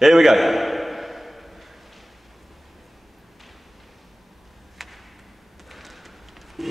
Here we go.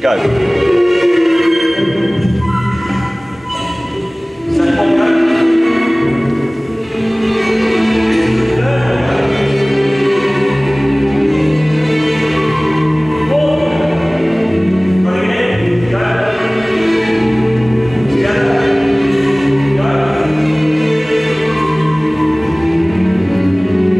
Go.